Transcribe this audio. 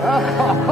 oh.